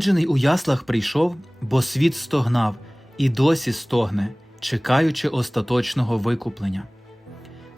Народжений у яслах прийшов, бо світ стогнав і досі стогне, чекаючи остаточного викуплення.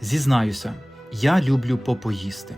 Зізнаюся, я люблю попоїсти.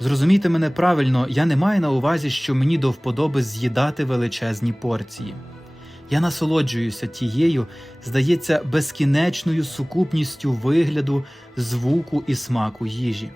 Зрозумійте мене правильно, я не маю на увазі, що мені до вподоби з'їдати величезні порції. Я насолоджуюся тією, здається, безкінечною сукупністю вигляду, звуку і смаку їжі.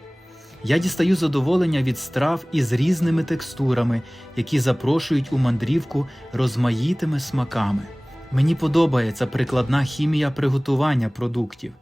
Я дістаю задоволення від страв із різними текстурами, які запрошують у мандрівку розмаїтими смаками. Мені подобається прикладна хімія приготування продуктів.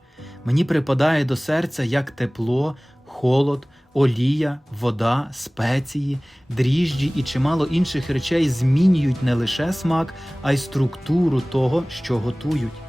Мені припадає до серця як тепло, холод, олія, вода, спеції, дріжджі і чимало інших речей змінюють не лише смак, а й структуру того, що готують.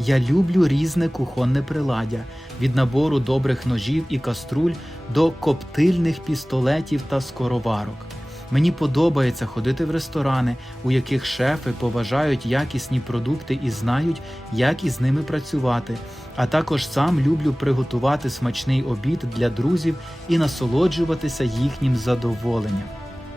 Я люблю різне кухонне приладдя від набору добрих ножів і каструль до коптильних пістолетів та скороварок. Мені подобається ходити в ресторани, у яких шефи поважають якісні продукти і знають, як із ними працювати. А також сам люблю приготувати смачний обід для друзів і насолоджуватися їхнім задоволенням.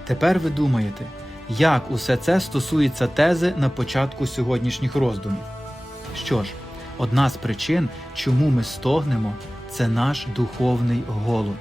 Тепер ви думаєте, як усе це стосується тези на початку сьогоднішніх роздумів? Що ж, одна з причин, чому ми стогнемо, це наш духовний голод.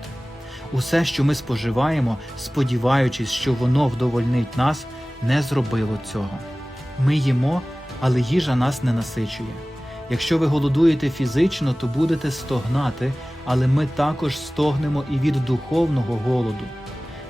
Усе, що ми споживаємо, сподіваючись, що воно вдовольнить нас, не зробило цього. Ми їмо, але їжа нас не насичує. Якщо ви голодуєте фізично, то будете стогнати, але ми також стогнемо і від духовного голоду.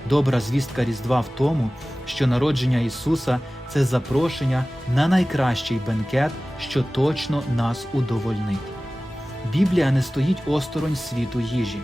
Добра звістка Різдва в тому, що народження Ісуса це запрошення на найкращий бенкет, що точно нас удовольнить. Біблія не стоїть осторонь світу їжі.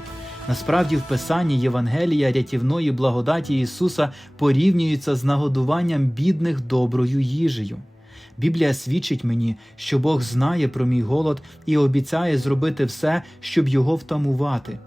Насправді, в Писанні Євангелія рятівної благодаті Ісуса порівнюється з нагодуванням бідних доброю їжею. Біблія свідчить мені, що Бог знає про мій голод і обіцяє зробити все, щоб його втамувати.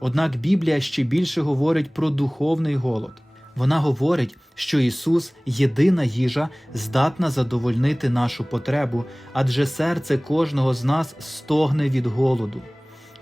Однак Біблія ще більше говорить про духовний голод. Вона говорить, що Ісус єдина їжа здатна задовольнити нашу потребу, адже серце кожного з нас стогне від голоду.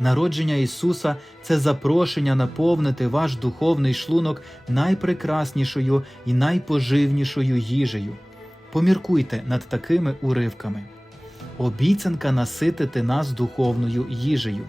Народження Ісуса це запрошення наповнити ваш духовний шлунок найпрекраснішою і найпоживнішою їжею. Поміркуйте над такими уривками. Обіцянка наситити нас духовною їжею.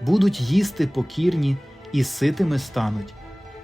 Будуть їсти покірні і ситими стануть.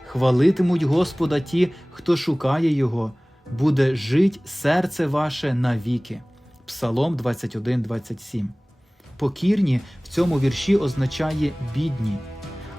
Хвалитимуть Господа ті, хто шукає Його, буде жить серце ваше навіки. Псалом 21.27 Покірні в цьому вірші означає бідні.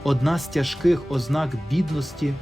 Одна з тяжких ознак бідності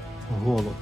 голод.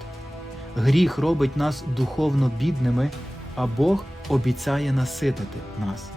Гріх робить нас духовно бідними, а Бог обіцяє наситити нас.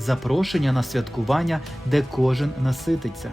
Запрошення на святкування, де кожен насититься.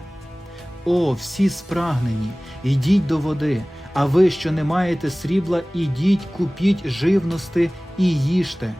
О, всі спрагнені, ідіть до води, а ви, що не маєте срібла, ідіть, купіть живності і їжте.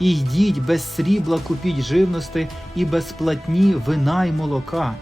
І йдіть без срібла купіть живності і без платні вина й молока.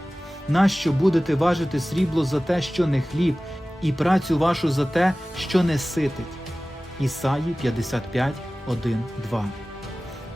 Нащо будете важити срібло за те, що не хліб, і працю вашу за те, що не ситить. Ісаї 55, 1, 2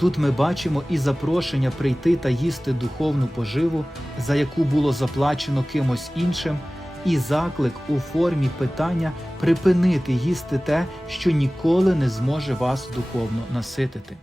Тут ми бачимо і запрошення прийти та їсти духовну поживу, за яку було заплачено кимось іншим, і заклик у формі питання припинити їсти те, що ніколи не зможе вас духовно наситити.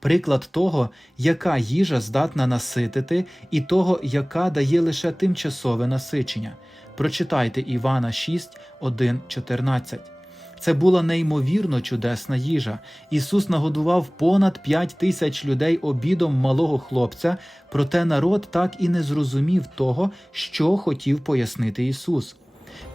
Приклад того, яка їжа здатна наситити, і того, яка дає лише тимчасове насичення. Прочитайте Івана 6, 1, 14. Це була неймовірно чудесна їжа. Ісус нагодував понад 5 тисяч людей обідом малого хлопця, проте народ так і не зрозумів того, що хотів пояснити Ісус.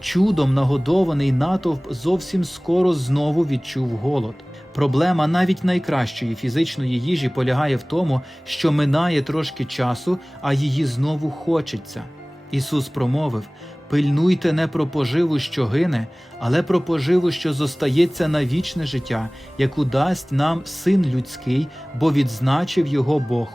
Чудом нагодований натовп зовсім скоро знову відчув голод. Проблема навіть найкращої фізичної їжі полягає в тому, що минає трошки часу, а її знову хочеться. Ісус промовив пильнуйте не про поживу, що гине, але про поживу, що зостається на вічне життя, яку дасть нам Син людський, бо відзначив його Бог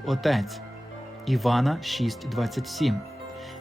Отець. Івана 6,27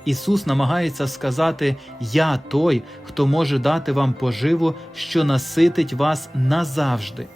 Ісус намагається сказати Я той, хто може дати вам поживу, що наситить вас назавжди.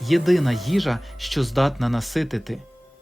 Єдина їжа, що здатна наситити,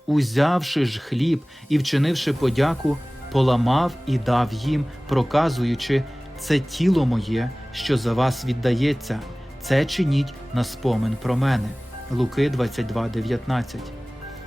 узявши ж хліб і вчинивши подяку, поламав і дав їм, проказуючи це тіло моє, що за вас віддається, Це чиніть на спомин про мене. Луки 22:19.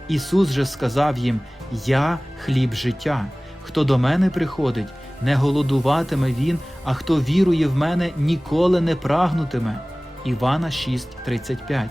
Ісус же сказав їм: Я хліб життя. Хто до мене приходить, не голодуватиме він, а хто вірує в мене, ніколи не прагнутиме. Івана 6:35.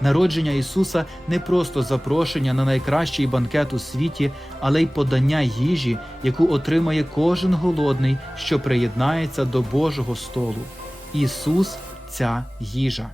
Народження Ісуса не просто запрошення на найкращий банкет у світі, але й подання їжі, яку отримає кожен голодний, що приєднається до Божого столу. Ісус ця їжа.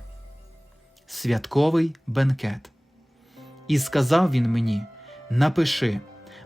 Святковий бенкет. І сказав він мені: Напиши,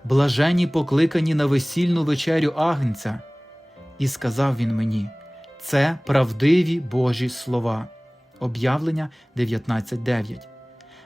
блажені покликані на весільну вечерю Агнця. І сказав він мені: Це правдиві Божі слова. Об'явлення 19.9.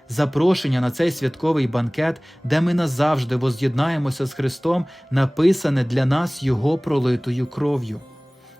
Запрошення на цей святковий банкет, де ми назавжди воз'єднаємося з Христом, написане для нас Його пролитою кров'ю.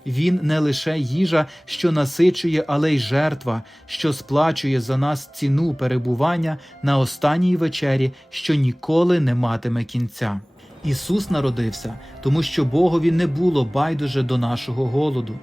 Він не лише їжа, що насичує, але й жертва, що сплачує за нас ціну перебування на останній вечері, що ніколи не матиме кінця. Ісус народився, тому що Богові не було байдуже до нашого голоду.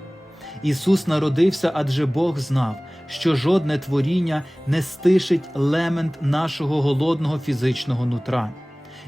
Ісус народився, адже Бог знав, що жодне творіння не стишить лемент нашого голодного фізичного нутра.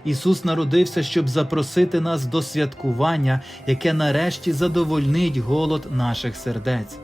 Ісус народився, щоб запросити нас до святкування, яке нарешті задовольнить голод наших сердець.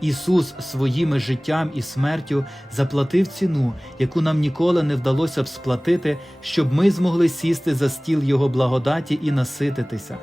Ісус своїми життям і смертю заплатив ціну, яку нам ніколи не вдалося б сплатити, щоб ми змогли сісти за стіл Його благодаті і насититися.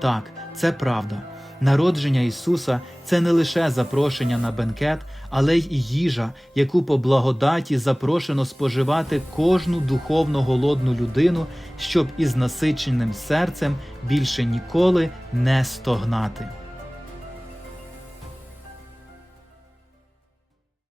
Так, це правда. Народження Ісуса це не лише запрошення на бенкет, але й їжа, яку по благодаті запрошено споживати кожну духовно голодну людину, щоб із насиченим серцем більше ніколи не стогнати.